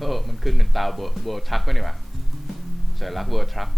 เออ มันขึ้นเป็นตาเบอร์เบอร์ทักก็นี่หว่าสัญลักษณ์เบอร์ทัก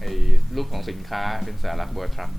ไอ้รูปของสินค้าเป็นสัญลักษณ์เบอร์ทัก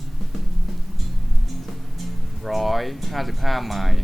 ร้อยห้าสิบห้าไมล์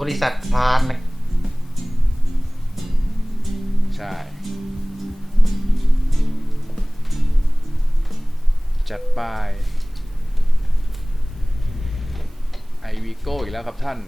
บริษัทพานนะใช่ จัดป้ายไอ วีโก้อีกแล้วครับท่าน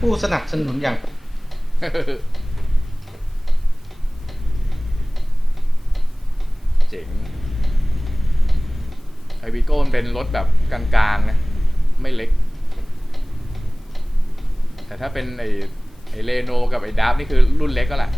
ผู้สนับสนุนอย่าง เจ๋งไอวีโก้มันเป็นรถแบบกลางๆนะ ไม่เล็ก แต่ถ้าเป็นไอไอเรโนกับไอดับนี่คือรุ่นเล็กก็แหละ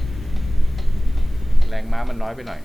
แรงม้ามันน้อยไปหน่อย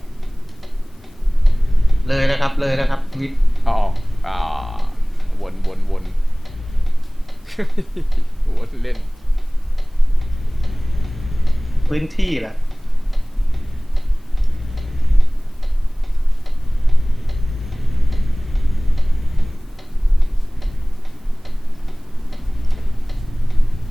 เลยนะครับเลยนะครับวิทย์อ๋อ อ่าวนวนวนวนเล่น พื้นที่แหละ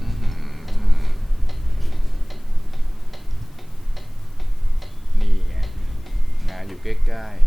อื้อหือนี่ไง งานอยู่ใกล้ๆ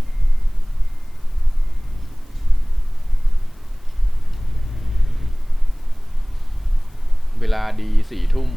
เวลาดีสี่ทุ่ม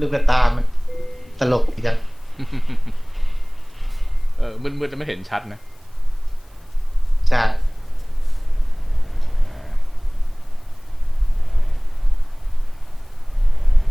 ลูกตามันตลกดีจัง เออมืดๆจะไม่เห็นชัดนะ ใช่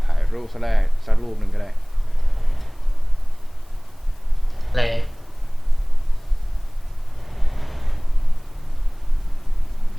ถ่าย รูปซะแรกสักรูปหนึ่งก็ได้ เลย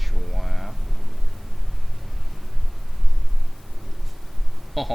ชัวบโอ้โห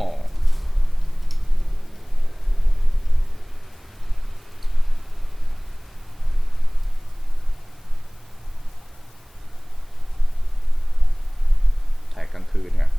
ถ่ายกลางคืนเนี่ย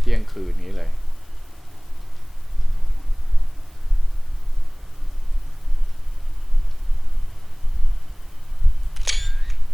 เที่ยงคืนนี้เลย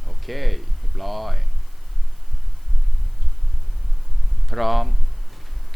โอเค เรียบร้อย พ ร้อม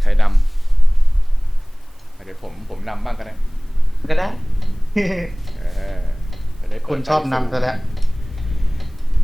ใครนำเดี๋ยวผมผมนำบ้างก็ได้ก็ได้ เออจะได้เปิดคนชอบนำซะแล้ว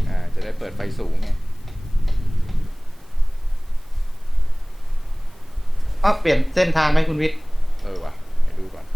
อ่า จะได้เปิดไฟสูงไงอ้อเปลี่ยนเส้นทางไหมคุณวิทย์ เออว่ะเดี๋ยวดูก่อน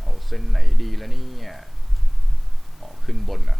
เอาเส้นไหนดีแล้วเนี่ย อ๋อ ขึ้นบนอะ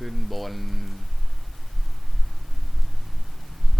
ขึ้นบน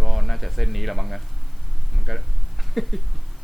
ก็น่าจะเส้นนี้แหละมั้งนะมันก็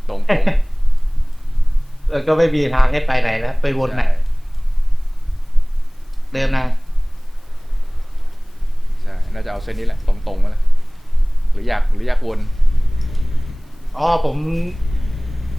ตรงตรงเออก็ไม่มีทางให้ไปไหนแล้วไปวนไหน เดิมนะใช่น่าจะเอาเส้นนี้แหละ ตรงตรงมาเลยหรืออยากหรืออยากวนอ๋อผม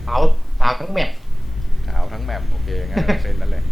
เผาเผาทั้งแมปขาวทั้งแมปโอเคงั้นเอาเส้นนั้นเลย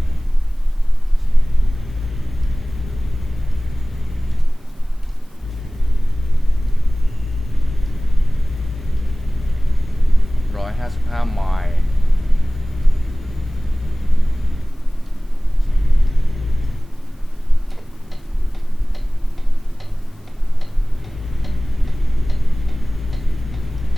้5ไมล์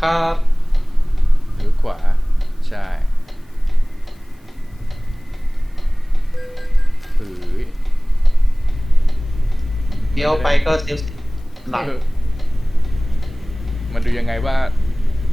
ครับหรือขวา ใช่หือเลี้ยวไปก็เลี้ยวหลัง มันดูยังไงว่า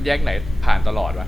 แยกไหนผ่านตลอดวะ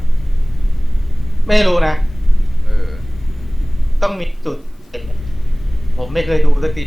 ไม่รู้นะ เออ ต้องมีจุดเห็นผมไม่เคยดูสักที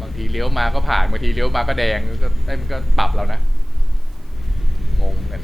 บางทีเลี้ยวมาก็ผ่านบางทีเลี้ยวมาก็แดงก็ไอ้ยมันก็ปรับแล้วนะงงกัน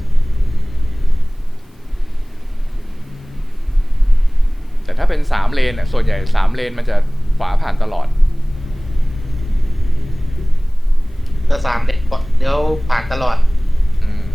แต่ถ้าเป็นสามเลนอะส่วนใหญ่สามเลนมันจะขวาผ่านตลอดจะสามเด็กก่อนเดี๋ยวผ่านตลอด อืม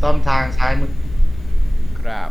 ซ่อมทางซ้ายมือครับ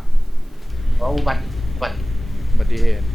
เพราะอุบัติอุบัติอุบัติเหตุ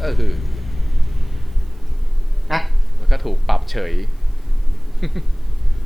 เออคือนะแล้วก็ถูกปรับเฉย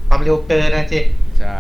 ความเร็วเกินนะเจใช่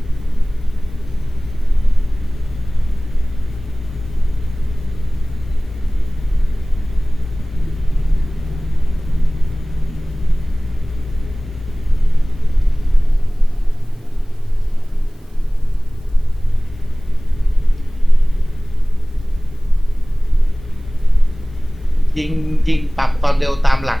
ยิงยิงปรับความเร็วตามหลัก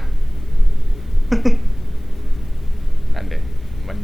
นั่นเด็มัน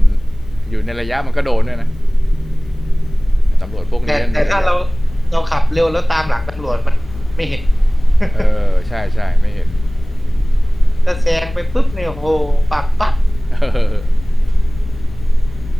อยู่ในระยะมันก็โดนด้วยนะตำรวจพวกแต่นี้แต่ถ้าเราเราขับเร็วแล้วตามหลังตำรวจมันไม่เห็น เออ ใช่ใช่ไม่เห็นถ้าแซงไปปุ๊บเนี่ยโอ้โหปรับปั๊บเออ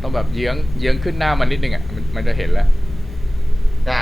ต้องแบบเยื้องเยื้องขึ้นหน้ามันนิดนึงอะมันมันจะเห็นแล้ว ได้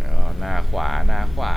อ๋อหน้า ขวาหน้าขวา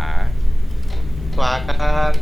ขวาครับ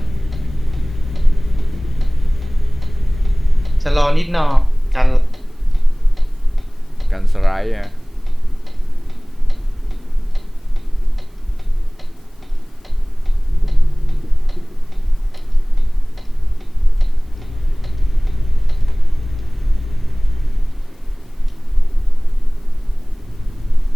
ชะลอนิดหน่อยกัน กันสไลด์ฮะ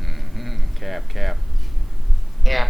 อืมแคบแคบ แอบ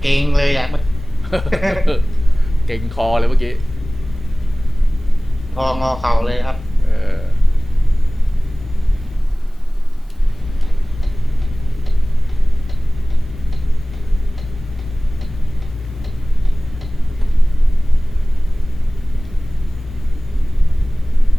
เก่งเลยอะมันเก่งคอเลยเมื่อกี้งองอเข่าเลยครับ เออ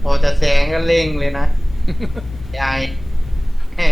พอจะแซงก็เร่งเลยนะยายแหม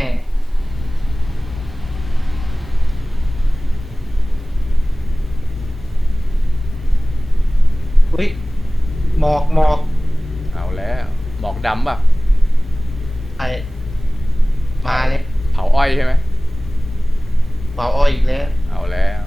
อุ้ย หมอกหมอกเอาแล้วหมอกดำป่ะใครมาเลยเผาอ้อยใช่ไหมเป่าอ้อยอีกแล้ว เอาแล้ว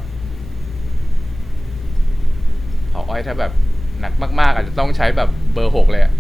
เผาอ้อยถ้าแบบหนักมากๆอาจจะต้องใช้แบบเบอร์หกเลยอะ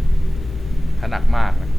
ถ้าหนักมากนะ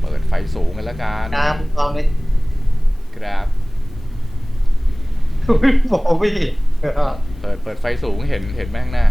เปิดไฟสูงกันแล้วกันน้ำลองเลยครับอุ๊ยมองไม่เห็น เออเปิดเปิดไฟสูงเห็นเห็นแม่ข้างหน้า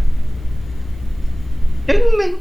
จึ้งหนึ่ง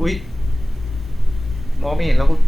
อุ้ยมองไม่เห็นแล้วคุณา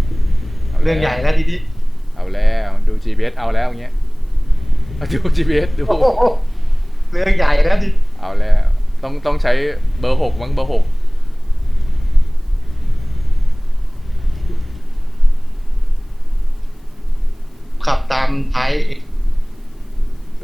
แล้วเรื่องใหญ่แล้วทีนี้เอาแล้วดู GPS เอาแล้วอย่างเงี้ยเอาดู GPS ดู โอ้โหเรื่องใหญ่แล้วทีเอาแล้ว ต้องต้องใช้เบอร์หกมั้งเบอร์หกขับตามท้าย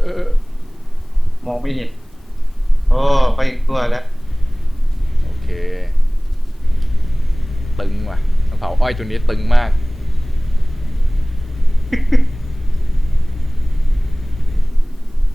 เออ มองไม่เห็นโอ้ไปอีกตัวแล้ว โอเค ตึงว่ะกระเผาอ้อยตัวนี้ตึงมาก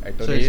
ไอตัวนี้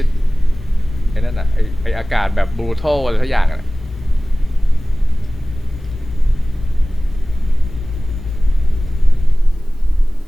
ไอ้นั่นน่ะ ไอไออากาศแบบบรูทัลอะไรทุกอย่างอะ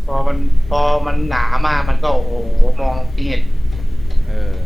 พอมันพอมันหนามากมันก็โอ้โหมองไม่เห็น เออ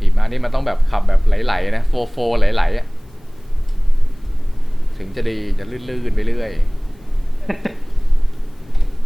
หิมะ นี่มันต้องแบบขับแบบไหลๆนะโฟโฟไหลๆอะถึงจะดีจะลื่นๆไปเรื่อย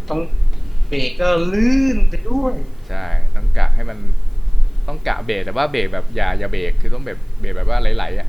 ต้องเบรกก็ลื่นไปด้วยใช่ต้องกะให้มันต้องกะเบรกแต่ว่าเบรกแบบอย่าอย่าเบรกคือต้องแบบเบรกแบบว่าไหลๆอะ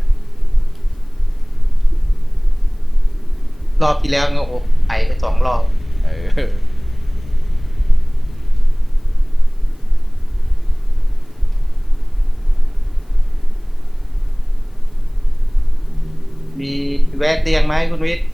รอบที่แล้วเงาไอไปสองรอบเออ มีแวะเตียงไหมคุณวิทย์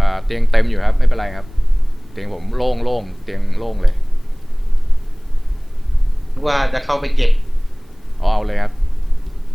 อ่าเตียงเต็มอยู่ครับ ไม่เป็นไรครับ เตียงผมโล่งโล่งเตียงโล่งเลยหรือว่าจะเข้าไปเก็บเอาเอาเลยครับ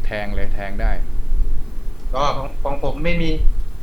แทงเลยแทงได้ ก็ของของผมไม่มี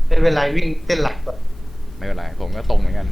ไม่เป็นไรวิ่งเส้นหลักก่อนไม่เป็นไรผมก็ตรงเหมือนกัน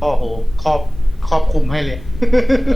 โอ้โหครอบครอบคุมให้เลย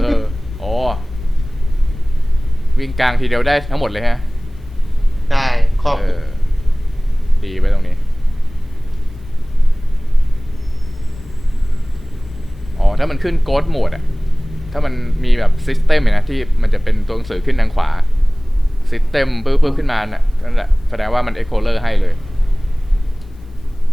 เอออ๋อ วิ่งกลางทีเดียวได้ทั้งหมดเลยฮะได้ครอบเออดีไว้ตรงนี้ อ๋อ ถ้ามันขึ้นโกดโหมดอะถ้ามันมีแบบซิสเต็มนะที่มันจะเป็นตัวหนังสือขึ้นทางขวาซิสเต็มปื้บๆขึ้นมาน่ะนั่นแหละแสดงว่ามันเอ็กโคเลอร์ให้เลย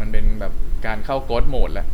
มันเป็นแบบการเข้าโกดโหมดแล้ว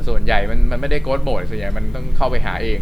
แต่ส่วนใหญ่มันมันไม่ได้โกดโหมดส่วนใหญ่มันต้องเข้าไปหาเอง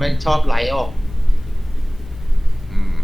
มันชอบไหลออกอืม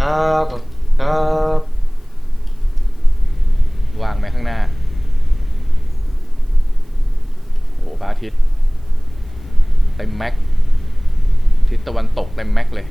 ครับครับวางไหมข้างหน้า โอ้โหพ ระอาทิตย์เต็มแม็กทิศตะวันตกเต็มแม็กเลย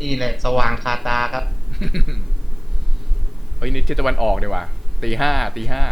นี่แหละสว่างคาตาครับ เฮ้ยนี่ทิศตะวันออกดีกว่าตีห้าตีห้า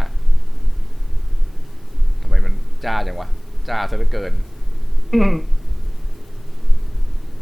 ทำไมมันจ้าจังวะ จ้าซะเหลือเกิน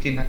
ขึ้นนะ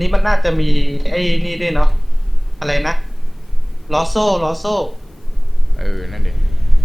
นนี้มันน่าจะมีไอ้นี่ด้วยเนาะอะไรนะลอโซ่ลอโซ่เออ นั่นดิ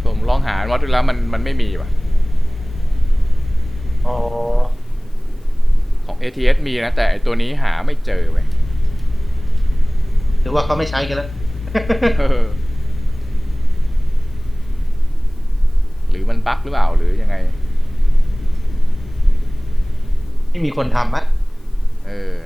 ผมลองหาวัดดูแล้วมันมันไม่มีว่ะ อ๋อ ของ ATS มีนะ แต่ไอตัวนี้หาไม่เจอเว้ยหรือว่าเขาไม่ใช้กันแล้ว เออ หรือมันบั๊กหรือเปล่าหรือยังไงที่มีคนทำอะเออ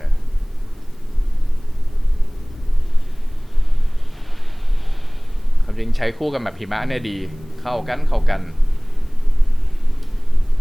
ความจริงใช้คู่กับแบบหิมะเนี่ยดี เข้ากันเข้ากัน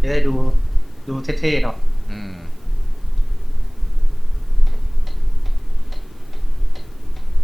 จะได้ดูดูเท่ๆหน่อยอืม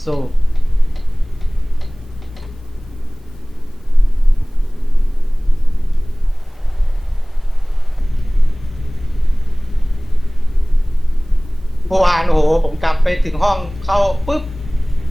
โซ่เมื่อวานโอ้โหผมกลับไปถึงห้องเข้าปุ๊บ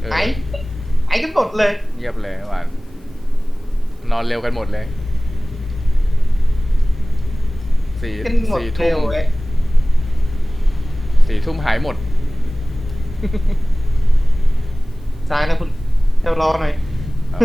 เออ หายหายกันหมดเลย เงียบเลยเมื่อวานนอนเร็วกันหมดเลยสี่กันหมดสี่เร็ทุ่วมเว้ยสี่ทุ่มหายหมด ซ้ายนะคุณเดี๋ยวรอหน่อยครับ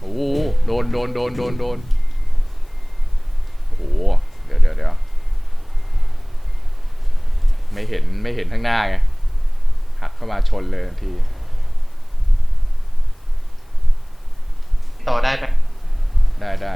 โอ้โหโดนโดนโดนโดนโดนโอ้โหเดี๋ยวเดี๋ยวเดี๋ยวไม่เห็นไม่เห็นข้างหน้าไงหักเข้ามาชนเลยทันที ต่อได้ไหมได้ได้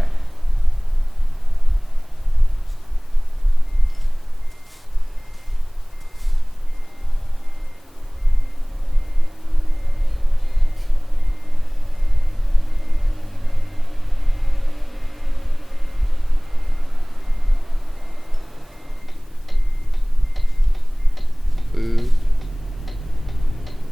อือ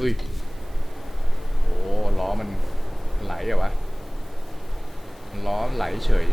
อุ้ย โอ้หล ล้อมันไหลเหรอวะล้อไหลเฉย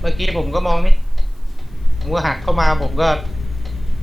เมื่อกี้ผมก็มองนี่ผมก็หักเข้ามาผมก็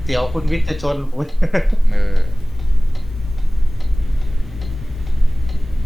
เดี๋ยวคุณวิทย์จะชนผมเออ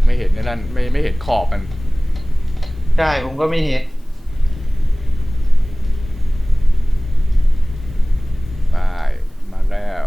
ไม่เห็นนั่นไม่ไม่เห็นขอบมัน ใช่ผมก็ไม่เห็น ไปมาแล้ว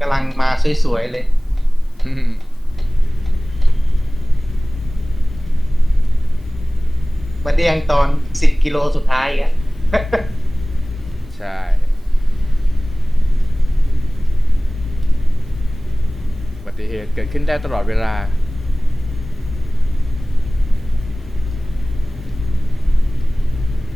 กำลังมา สวยๆเลย มาเดียงตอนสิบกิโลสุดท้ายอะ ใช่ อุบัติเหตุเกิดขึ้นได้ตลอดเวลา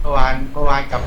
เมื่อวานเมื่อวานกลับ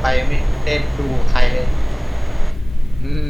ไปไม่ได้ดูใครเลย อืม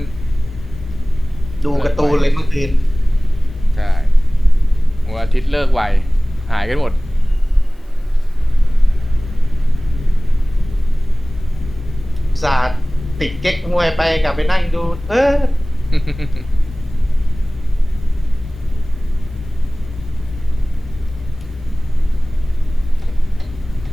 ดูการ์ตูนเลยเมื่อคืนใช่วันอาทิตย์เลิกไวหายกันหมดศาสตร์ติดเก๊กมวยไปกลับไปนั่งดู เออ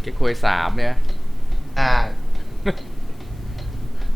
เก๊กควยสามเนี่ย อ่า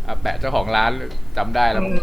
อาแปะเจ้าของร้านจำได้แล้วมั้ง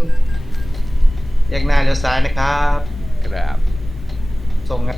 แยกหน้าเลี้ยวซ้ายนะครับ ครับส่งนะ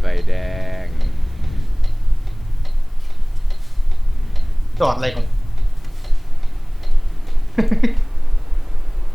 ไฟแดง จอดอะไรของ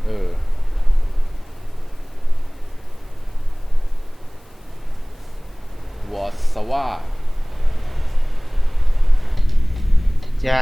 เออ วอส ว่า จะ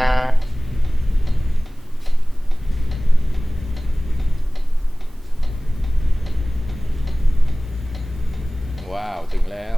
ว้าว ถึงแล้ว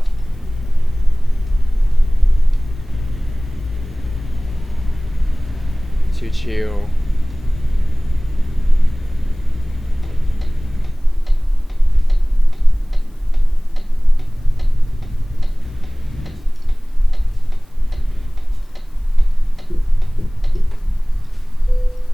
ชิวๆ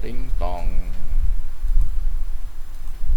ติ้งตอง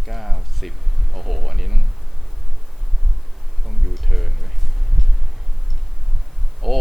เก้าสิบ โอ้โห อันนี้ต้อง ต้องยูเทิร์นไว้ยโอ้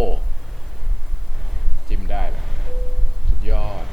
จิ้มได้เลยสุดยอด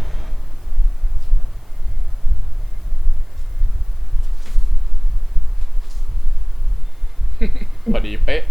พอดีเป๊ะ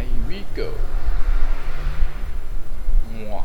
I we go มัว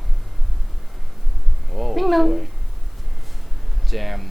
โอ้สวยแจม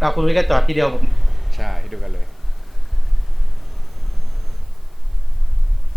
เอาคุณวิทย์ก็จอดที่เดียวผมใช่ให้ดูกันเลย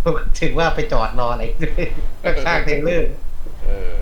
ผมถึงว่าไปจอดรออะไรข้างๆเทรลเลอร์เออ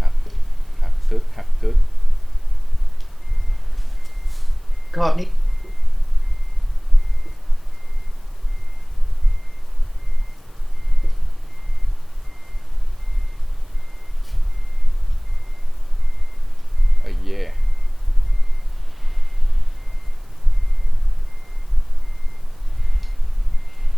หักหักกึกหักกึกรอบนี้ เอ้ยเย่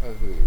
เออหือ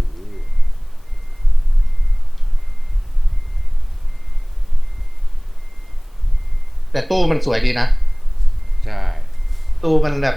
แต่ตู้มันสวยดีนะ ใช่ ตู้มันแบบ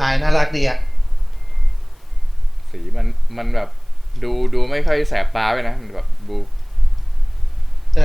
ลายน่ารักดีอะสีมันมันแบบดูดูไม่ค่อยแสบตาไปนะ มันแบบดูใช่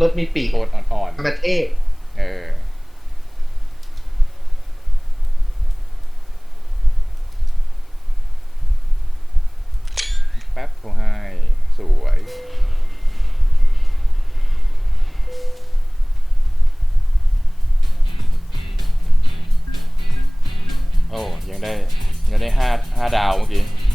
รถมีปีกโคตรอ่อนประเทศๆเออ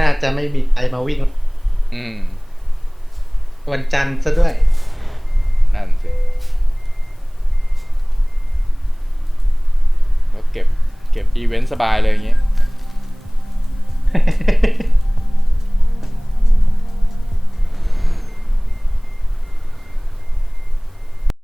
น่าจะไม่มีใครมาวิ่ง อืม วันจันทร์ซะด้วย นั่นสิแล้วเก็บ เก็บอีเวนต์สบายเลยอย่างเงี้ย